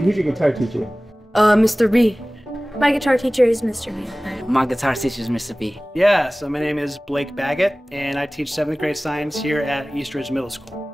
your guitar teacher? Uh, Mr. B. My guitar teacher is Mr. B. My guitar teacher is Mr. B. Yeah, so my name is Blake Baggott, and I teach seventh grade science here at East Ridge Middle School.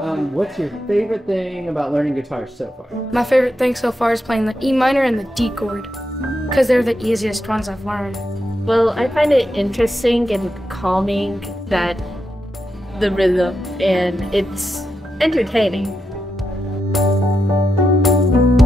Um, what's your favorite thing about learning guitar so far? My favorite thing so far is playing the E minor and the D chord, because they're the easiest ones I've learned. Well, I find it interesting and calming that the rhythm and it's entertaining.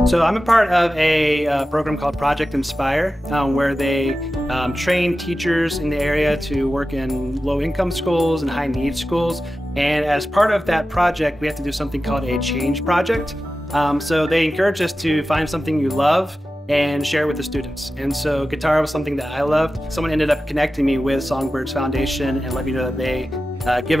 So I'm a part of a uh, program called Project Inspire, um, where they um, train teachers in the area to work in low-income schools and high-need schools. And as part of that project, we have to do something called a change project. Um, so they encourage us to find something you love and share it with the students. And so guitar was something that I loved. Someone ended up connecting me with Songbirds Foundation and let me know that they uh, give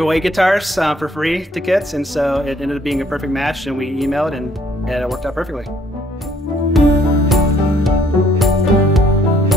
away guitars uh, for free to kids. And so it ended up being a perfect match and we emailed and, and it worked out perfectly.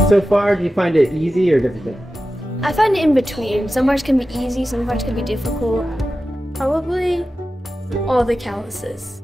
So far, do you find it easy or difficult? I find it in between. Some parts can be easy, some parts can be difficult. Probably all the calluses.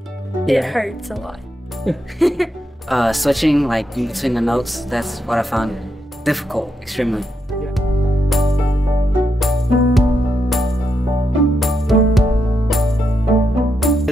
It hurts a lot. Uh, switching like between the notes, that's what I found difficult, extremely.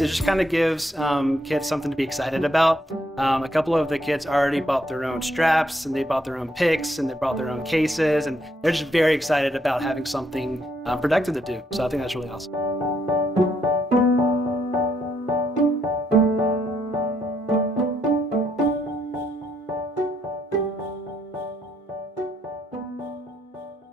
It just kind of gives um, kids something to be excited about. Um, a couple of the kids already bought their own straps and they bought their own picks and they brought their own cases and they're just very excited about having something uh, productive to do. So I think that's really awesome.